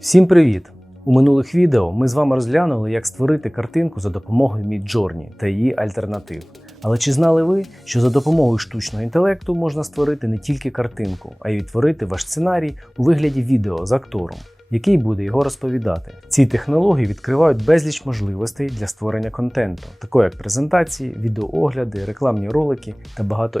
Всім привіт! У минулих відео ми з вами розглянули, як створити картинку за допомогою Midjourney та її альтернатив. Але чи знали ви, що за допомогою штучного інтелекту можна створити не тільки картинку, а й відтворити ваш сценарій у вигляді відео з актором, який буде його розповідати? Ці технології відкривають безліч можливостей для створення контенту, такого як презентації, відеоогляди, рекламні ролики та багато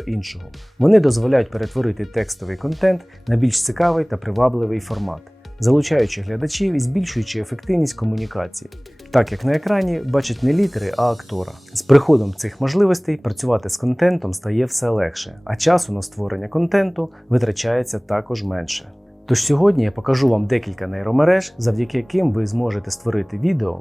іншого. Вони дозволяють перетворити текстовий контент на більш цікавий та привабливий формат залучаючи глядачів і збільшуючи ефективність комунікації, так як на екрані бачать не літери, а актора. З приходом цих можливостей працювати з контентом стає все легше, а часу на створення контенту витрачається також менше. Тож сьогодні я покажу вам декілька нейромереж, завдяки яким ви зможете створити відео,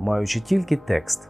маючи тільки текст.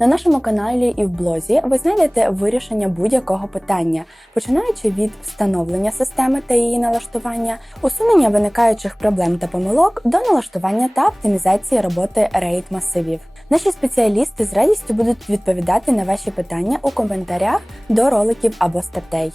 На нашому каналі і в блозі ви знайдете вирішення будь-якого питання, починаючи від встановлення системи та її налаштування, усунення виникаючих проблем та помилок до налаштування та оптимізації роботи RAID масивів. Наші спеціалісти з радістю будуть відповідати на ваші питання у коментарях до роликів або статей.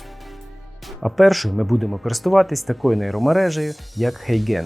А першою ми будемо користуватись такою нейромережею, як Heigen.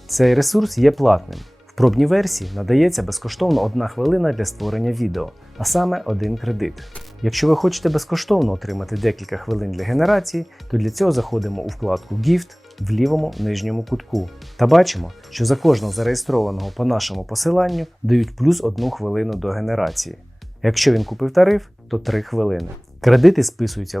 Цей ресурс є платним. В пробній версії надається безкоштовно одна хвилина для створення відео, а саме один кредит. Якщо ви хочете безкоштовно отримати декілька хвилин для генерації, то для цього заходимо у вкладку Gift в лівому нижньому кутку та бачимо, що за кожного зареєстрованого по нашому посиланню дають плюс одну хвилину до генерації. Якщо він купив тариф, то 3 хвилини. Кредити списуються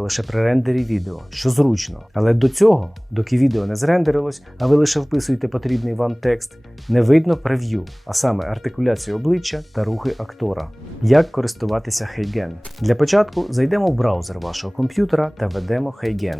лише при рендері відео, що зручно. Але до цього, доки відео не зрендерилось, а ви лише вписуєте потрібний вам текст, не видно прев'ю, а саме артикуляцію обличчя та рухи актора. Як користуватися Heigen? Для початку зайдемо в браузер вашого комп'ютера та введемо Heigen.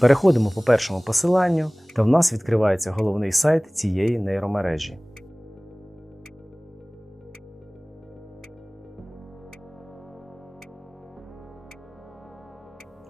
Переходимо по першому посиланню, та в нас відкривається головний сайт цієї нейромережі.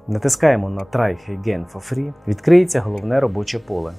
Натискаємо на Try Again for Free, відкриється головне робоче поле.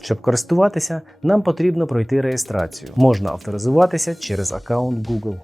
Щоб користуватися, нам потрібно пройти реєстрацію. Можна авторизуватися через аккаунт Google.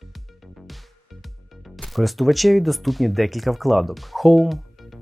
Користувачеві доступні декілька вкладок: Home,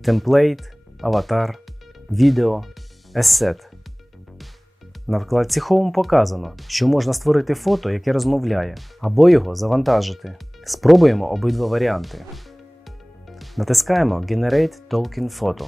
Template, Avatar, Video, Asset. На вкладці Home показано, що можна створити фото, яке розмовляє, або його завантажити. Спробуємо обидва варіанти. Натискаємо Generate Token Photo.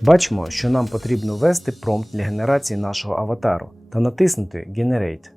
Бачимо, що нам потрібно ввести промпт для генерації нашого аватару та натиснути Generate.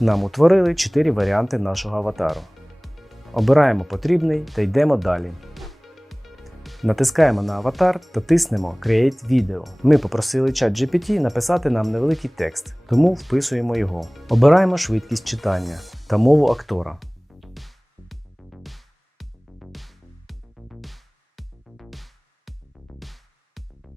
Нам утворили 4 варіанти нашого аватару. Обираємо потрібний та йдемо далі. Натискаємо на аватар та тиснемо Create Video. Ми попросили чат GPT написати нам невеликий текст, тому вписуємо його. Обираємо швидкість читання та мову актора.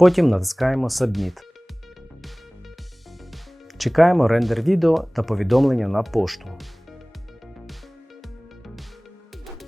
Потім натискаємо Submit. Чекаємо рендер відео та повідомлення на пошту.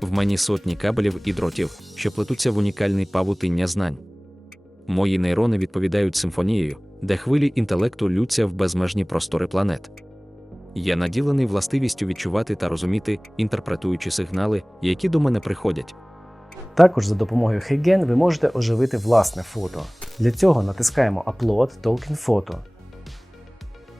В мені сотні кабелів і дротів, що плетуться в унікальний павутиння знань. Мої нейрони відповідають симфонією, де хвилі інтелекту лються в безмежні простори планет. Я наділений властивістю відчувати та розуміти, інтерпретуючи сигнали, які до мене приходять. Також за допомогою Heigen ви можете оживити власне фото. Для цього натискаємо Upload Talking Photo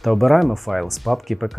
та обираємо файл з папки ПК.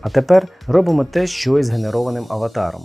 А тепер робимо те, що і з генерованим аватаром.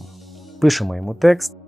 Пишемо йому текст.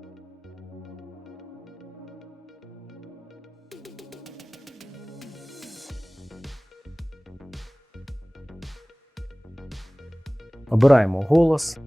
Обираємо голос.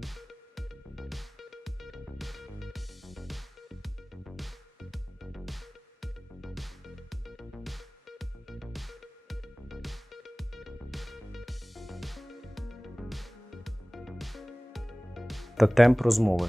та темп розмови.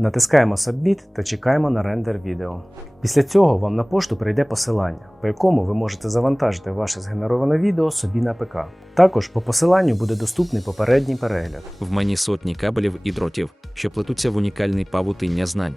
Натискаємо Submit та чекаємо на рендер відео. Після цього вам на пошту прийде посилання, по якому ви можете завантажити ваше згенероване відео собі на ПК. Також по посиланню буде доступний попередній перегляд. В мені сотні кабелів і дротів, що плетуться в унікальний павутиння знань.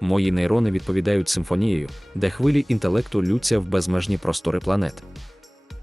Мої нейрони відповідають симфонією, де хвилі інтелекту лються в безмежні простори планет.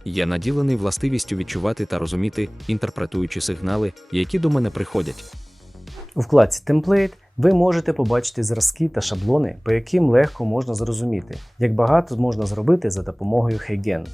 Я наділений властивістю відчувати та розуміти, інтерпретуючи сигнали, які до мене приходять. У вкладці Template ви можете побачити зразки та шаблони, по яким легко можна зрозуміти, як багато можна зробити за допомогою Heigen.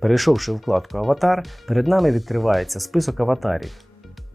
Перейшовши у вкладку Аватар, перед нами відкривається список аватарів.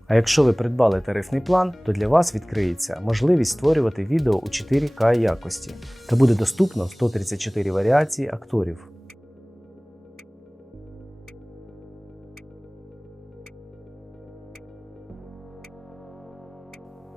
А якщо ви придбали тарифний план, то для вас відкриється можливість створювати відео у 4К якості та буде доступно 134 варіації акторів.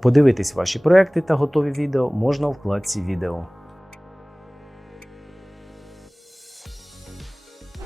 Подивитись ваші проекти та готові відео можна у вкладці відео.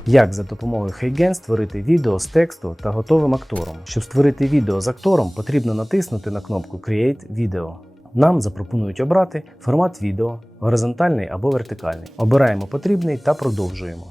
Як за допомогою Heigen створити відео з тексту та готовим актором. Щоб створити відео з актором, потрібно натиснути на кнопку Create Video. Нам запропонують обрати формат відео, горизонтальний або вертикальний. Обираємо потрібний та продовжуємо.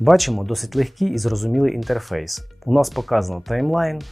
Бачимо досить легкий і зрозумілий інтерфейс. У нас показано таймлайн,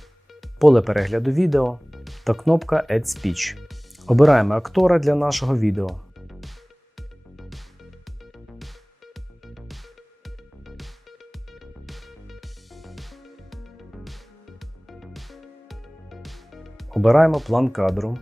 поле перегляду відео та кнопка Add Speech. Обираємо актора для нашого відео. Обираємо план кадру.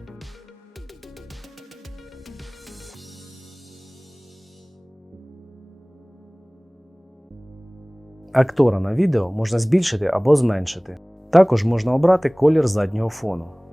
Актора на відео можна збільшити або зменшити. Також можна обрати колір заднього фону.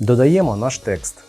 Додаємо наш текст.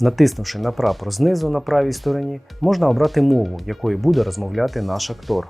Натиснувши на прапор знизу на правій стороні, можна обрати мову, якою буде розмовляти наш актор.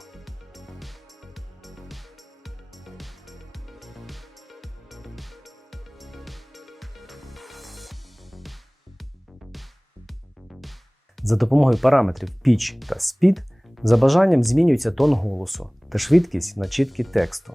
За допомогою параметрів Pitch та Speed за бажанням змінюється тон голосу та швидкість начітки тексту.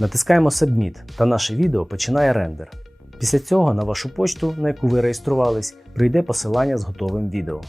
Натискаємо Submit та наше відео починає рендер. Після цього на вашу почту, на яку ви реєструвались, прийде посилання з готовим відео,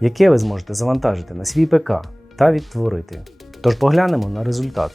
яке ви зможете завантажити на свій ПК та відтворити. Тож поглянемо на результат.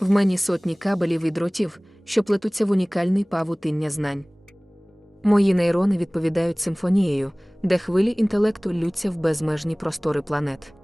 В мені сотні кабелів і дротів, що плетуться в унікальний павутиння знань. Мої нейрони відповідають симфонією, де хвилі інтелекту лються в безмежні простори планет.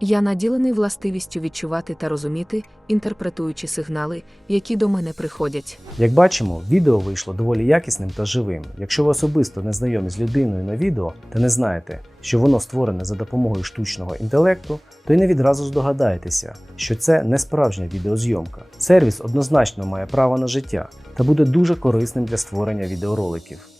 Я наділений властивістю відчувати та розуміти, інтерпретуючи сигнали, які до мене приходять. Як бачимо, відео вийшло доволі якісним та живим. Якщо ви особисто не знайомі з людиною на відео та не знаєте, що воно створене за допомогою штучного інтелекту, то й не відразу здогадаєтеся, що це не справжня відеозйомка. Сервіс однозначно має право на життя та буде дуже корисним для створення відеороликів.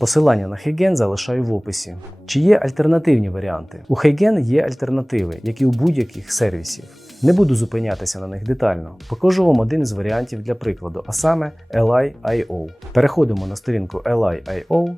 Посилання на Heigen залишаю в описі. Чи є альтернативні варіанти? У Heigen є альтернативи, як і у будь-яких сервісів. Не буду зупинятися на них детально. Покажу вам один із варіантів для прикладу, а саме Li.io. Переходимо на сторінку Li.io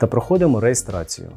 та проходимо реєстрацію.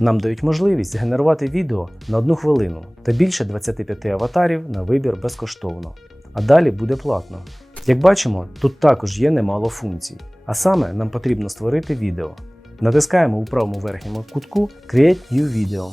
Нам дають можливість згенерувати відео на одну хвилину та більше 25 аватарів на вибір безкоштовно. А далі буде платно. Як бачимо, тут також є немало функцій. А саме нам потрібно створити відео. Натискаємо у правому верхньому кутку Create New Video.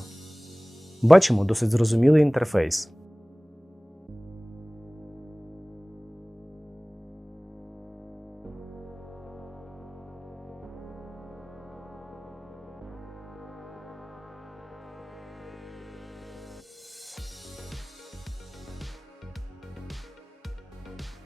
Бачимо досить зрозумілий інтерфейс.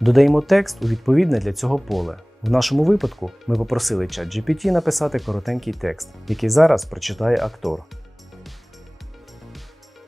Додаємо текст у відповідне для цього поле. В нашому випадку ми попросили ChatGPT написати коротенький текст, який зараз прочитає актор.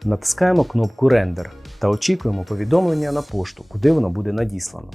Натискаємо кнопку Рендер та очікуємо повідомлення на пошту, куди воно буде надіслано.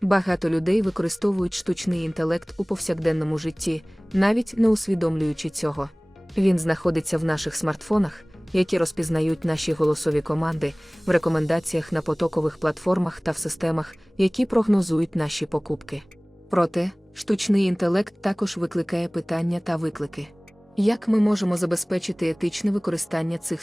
Багато людей використовують штучний інтелект у повсякденному житті, навіть не усвідомлюючи цього. Він знаходиться в наших смартфонах, які розпізнають наші голосові команди, в рекомендаціях на потокових платформах та в системах, які прогнозують наші покупки. Проте, штучний інтелект також викликає питання та виклики. Як ми можемо забезпечити етичне використання цих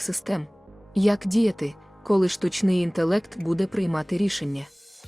систем? Як діяти, коли штучний інтелект буде приймати рішення?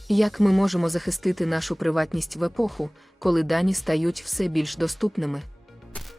Як ми можемо захистити нашу приватність в епоху, коли дані стають все більш доступними?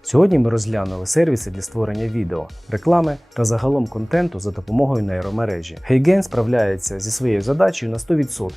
Сьогодні ми розглянули сервіси для створення відео, реклами та загалом контенту за допомогою нейромережі. Heygen справляється зі своєю задачею на 100%.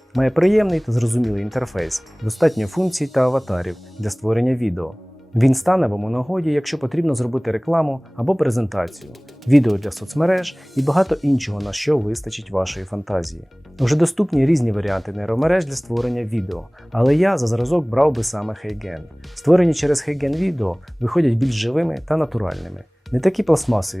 Має приємний та зрозумілий інтерфейс, достатньо функцій та аватарів для створення відео. Він стане вам у нагоді, якщо потрібно зробити рекламу або презентацію, відео для соцмереж і багато іншого, на що вистачить вашої фантазії. Вже доступні різні варіанти нейромереж для створення відео, але я за зразок брав би саме Хейген. Створені через Хейген відео виходять більш живими та натуральними. Не такі пластмасові,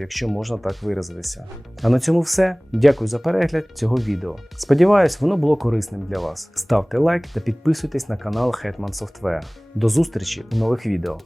якщо можна так виразитися. А на цьому все. Дякую за перегляд цього відео. Сподіваюсь, воно було корисним для вас. Ставте лайк та підписуйтесь на канал Hetman Software. До зустрічі у нових відео.